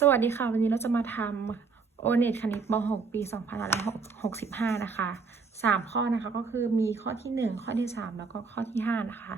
สวัสดีค่ะ วันนี้เราจะมาทำโอเน็ตคณิตม .6 ปี 2565 นะคะ 3 ข้อนะคะก็คือมีข้อที่ 1 ข้อที่ 3 แล้วก็ข้อที่ 5 นะคะ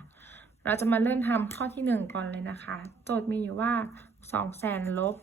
เราจะมาเริ่มทำข้อที่ 1 ก่อนเลยนะคะ โจทย์มีอยู่ว่า2แสนลบ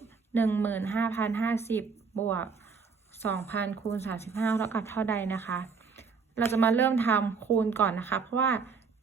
15,050 บวก 2,000 คูณ 35 เท่ากับเท่าใดนะคะ เราจะมาเริ่มทำคูณก่อนนะคะ เพราะว่า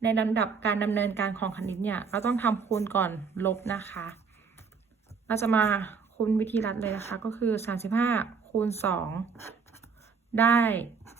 ในลำดับการดำเนินการของคณิตเนี่ย เราต้องทำคูณก่อนลบนะคะ เราจะมา คูณวิธีรัดเลยนะคะ ก็คือ 35 คูณ 2 ได้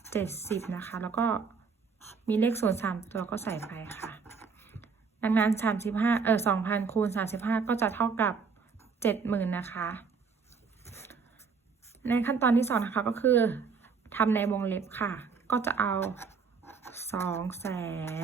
70 นะคะ แล้วก็มีเลขส่วน 3 ตัวก็ใส่ไปค่ะ ดังนั้น 35 เออ2,000 คูณ 35 ก็จะเท่ากับ 70,000 นะคะ ในขั้นตอนที่ 2 นะคะก็คือทำในวงเล็บค่ะ ก็จะเอา2แส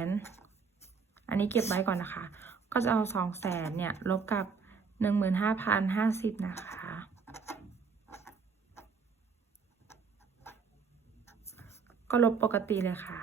นอันนี้เก็บไว้ก่อนนะคะ ก็จะเอา2แสนเนี่ยลบกับ หนึ่งหมื่นห้าพันห้าสิบนะคะ ก็ลบปกติเลยค่ะ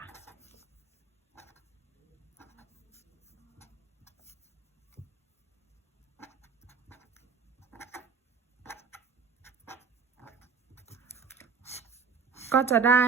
ก็จะได้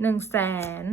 หนึ่งแสน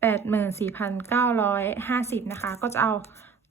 แปดหมื่นสี่พันเก้าร้อยห้าสิบนะคะ ก็จะเอา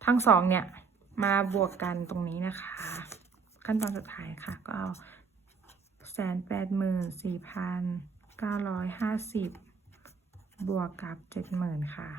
ทั้งสองเนี่ย มาบวกกันตรงนี้นะคะ ขั้นตอนสุดท้ายค่ะ ก็เอาแสนแปดหมื่นสี่พันเก้าร้อยห้าสิบบวกกับเจ็ดหมื่นค่ะ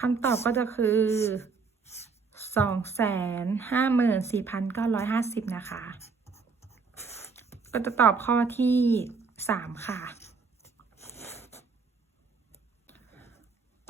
คำตอบก็จะคือ สองแสนห้าหมื่นสี่พันเก้าร้อยห้าสิบนะคะ ก็จะตอบข้อที่สามค่ะ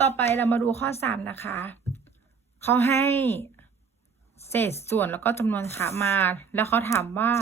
ต่อไปเรามาดูข้อสามนะคะ เขาให้เศษส่วนแล้วก็จำนวนขามา แล้วเขาถามว่า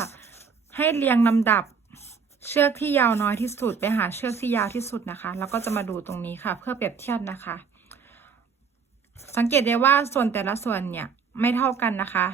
ให้เรียงลำดับเชือกที่ยาวน้อยที่สุด ไปหาเชือกที่ยาวที่สุดนะคะ แล้วก็จะมาดูตรงนี้ค่ะ เพื่อเปรียบเทียบนะคะ สังเกตได้ว่าส่วนแต่ละส่วนเนี่ยไม่เท่ากันนะคะ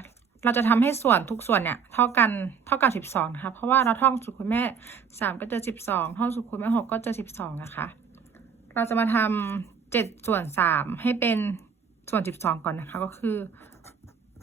เราจะทำให้ส่วนทุกส่วนเนี่ยเท่ากันเท่ากับสิบสองนะคะเพราะว่าเราท่องสูตรคุณแม่สามก็จะสิบสองท่องสูตรคุณแม่หกก็จะสิบสองนะคะ เราจะมาทำเจ็ดส่วนสามให้เป็นส่วนสิบสองก่อนนะคะ ก็คือ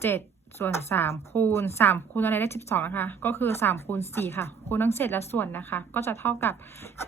เจ็ดส่วนสามคูณสามคูณอะไรได้สิบสองนะคะ ก็คือสามคูณสี่ค่ะ คูณทั้งเศษและส่วนนะคะ ก็จะเท่ากับ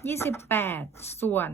ยี่สิบแปดส่วน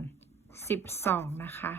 สิบสองนะคะ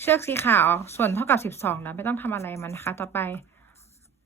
เชือกสีขาวส่วนเท่ากับสิบสองนะไม่ต้องทำอะไรมันนะคะ ต่อไป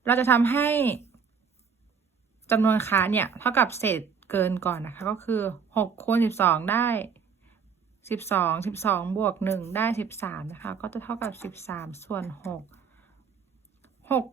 เราจะทำให้จำนวนขาเนี่ย เท่ากับเศษเกินก่อนนะคะ ก็คือหกคูณสิบสองได้สิบสองสิบสองบวกหนึ่งได้สิบสามนะคะ ก็จะเท่ากับสิบสามส่วนหกหก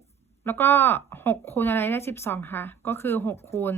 แล้วก็หกคูณอะไรได้สิบสองคะก็คือหกคูณ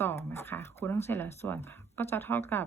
สองนะคะคูณทั้งเศษและส่วนก็จะเท่ากับ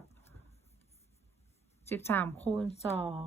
สิบสามคูณสอง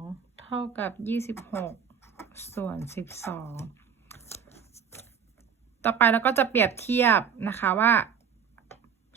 ท่ากับยี่สิบหกส่วนสิบสองต่อไปเราก็จะเปรียบเทียบนะคะว่า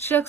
เชือก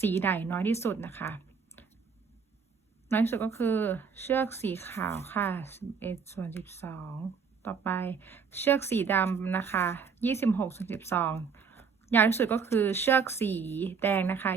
สีใดน้อยที่สุดนะคะ น้อยที่สุดก็คือเชือกสีขาวค่ะ11ส่วน12ต่อไปเชือกสีดำนะคะ26ส่วน12ยาวที่สุดก็คือเชือกสีแดงนะคะ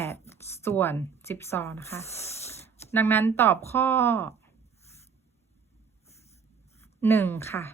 28ส่วน12นะคะ ดังนั้นตอบข้อ 1ค่ะ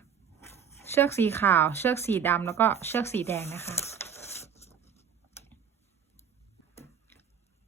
เชือกสีขาว เชือกสีดำแล้วก็เชือกสีแดงนะคะ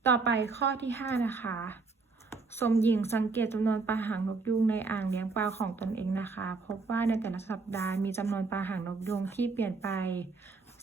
ต่อไปข้อที่5นะคะสมหญิงสังเกตจำนวนปลาหางนกยูงในอ่างเลี้ยงปลาของตนเองนะคะ พบว่าในแต่ละสัปดาห์มีจำนวนปลาหางนกยูงที่เปลี่ยนไป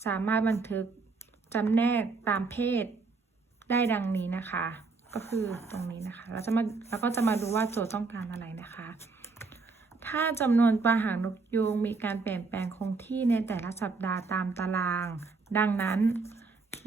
สามารถบันทึกจำแนกตามเพศได้ดังนี้นะคะ ก็คือตรงนี้นะคะ เราจะมาเราก็จะมาดูว่าโจทย์ต้องการอะไรนะคะ ถ้าจำนวนปลาหางนกยูงมีการเปลี่ยนแปลงคงที่ในแต่ละสัปดาห์ตามตาราง ดังนั้น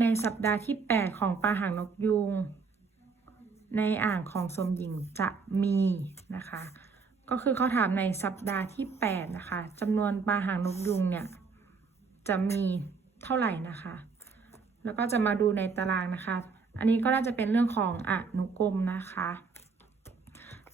ในสัปดาห์ที่ 8 ของปลาหางนกยูงในอ่างของสมหญิงจะมีนะคะ ก็คือเขาถามในสัปดาห์ที่ 8 นะคะจำนวนปลาหางนกยุงเนี่ย จะมีเท่าไหร่นะคะ แล้วก็จะมาดูในตารางนะคะ อันนี้ก็น่าจะเป็นเรื่องของอนุกรมนะคะ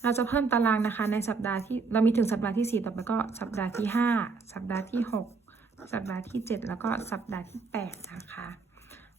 เราจะเพิ่มตารางนะคะในสัปดาห์ที่เรามีถึงสัปดาห์ที่ 4 ต่อไปก็สัปดาห์ที่ 5 สัปดาห์ที่ 6 สัปดาห์ที่ 7 แล้วก็สัปดาห์ที่ 8 นะคะ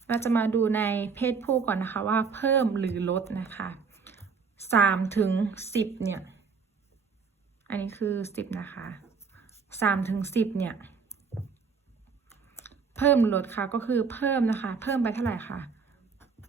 เราจะมาดูในเพศผู้ก่อนนะคะว่าเพิ่มหรือลดนะคะ3ถึง10เนี่ย อันนี้คือ 10 นะคะ3ถึง10เนี่ย เพิ่มลดค่ะก็คือเพิ่มนะคะ เพิ่มไปเท่าไหร่คะ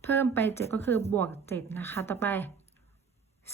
เพิ่มไป 7 ก็คือบวก 7 นะคะ ต่อไป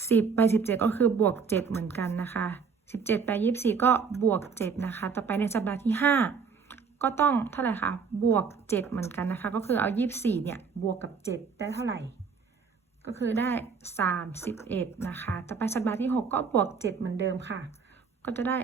10 ไป 17 ก็คือบวก 7 เหมือนกันนะคะ 17 ไป 24 ก็บวก 7 นะคะ ต่อไปในสัปดาห์ที่ 5 ก็ต้องเท่าไหร่คะ บวก 7 เหมือนกันนะคะ ก็คือเอา 24 เนี่ย บวกกับ 7 ได้เท่าไหร่ ก็คือได้ 31 นะคะ ต่อไปสัปดาห์ที่ 6 ก็บวก 7 เหมือนเดิมค่ะ ก็จะได้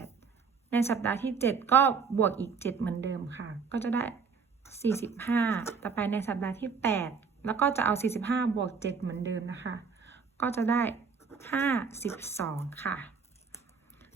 38 ในสัปดาห์ที่ 7 ก็บวกอีก 7 เหมือนเดิมค่ะ ก็จะได้ 45 ต่อไปในสัปดาห์ที่ 8 แล้วก็จะเอา 45 บวก 7 เหมือนเดิมนะคะ ก็จะได้ 52 ค่ะ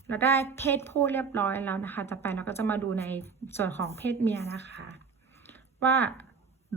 เราได้เพศผู้เรียบร้อยแล้วนะคะ ต่อไปเราก็จะมาดูในส่วนของเพศเมียนะคะ ว่า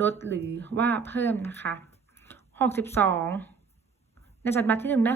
ลดหรือว่าเพิ่มนะคะ 62 ในสัปดาห์ที่ 1 ได้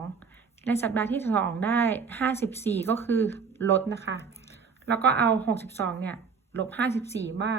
62 ในสัปดาห์ที่ 2 ได้ 54 ก็คือลดนะคะ แล้วก็เอา 62 เนี่ย ลบ 54 ว่า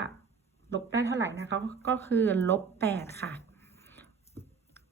ลบได้เท่าไหร่นะคะ ก็คือลบ 8 ค่ะ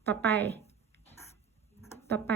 ต่อไป ต่อไป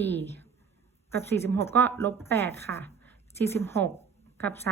54 กับ 46 ก็ลบ 8 ค่ะ 46 กับ 3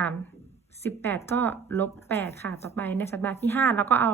18 ก็ลบ 8 ค่ะ ต่อไปในสัปดาห์ที่ 5 แล้วก็เอา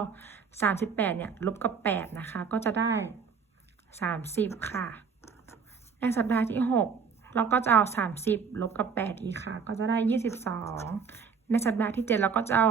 38 เนี่ย ลบกับ 8 นะคะ ก็จะได้ 30 ค่ะ ในสัปดาห์ที่ 6 เราก็จะเอา 30 ลบกับ 8 อีกค่ะ ก็จะได้ 22 ในสัปดาห์ที่ 7 เราก็จะเอา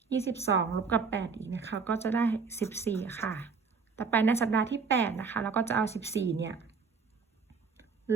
22 ลบกับ 8 อีกนะคะ ก็จะได้ 14 ค่ะ ต่อไปในสัปดาห์ที่ 8 นะคะ เราก็จะเอา 14 เนี่ย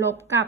ลบกับ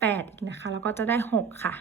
8 อีกนะคะ แล้วก็จะได้ 6 ค่ะ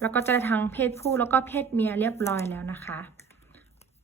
แล้วก็จะได้ทั้งเพศผู้แล้วก็เพศเมียเรียบร้อยแล้วนะคะ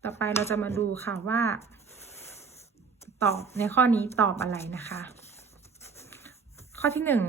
ต่อไปเราจะมาดูค่ะว่า ตอบในข้อนี้ตอบอะไรนะคะ ข้อที่หนึ่ง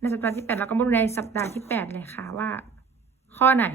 ในสัปดาห์ที่แปดเราก็มาดูในสัปดาห์ที่แปดเลยค่ะว่า ข้อไหน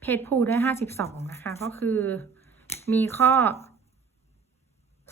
เพศผู้ได้ห้าสิบสองนะคะ ก็คือ มีข้อ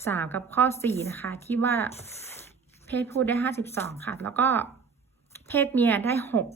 สามกับข้อสี่นะคะ ที่ว่าเพศผู้ได้ห้าสิบสองค่ะ แล้วก็เพศเมียได้หก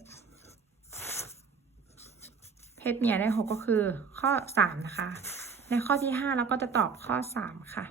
เพศเมียได้หกก็คือข้อสามนะคะ ในข้อที่ห้าเราก็จะตอบข้อสามค่ะ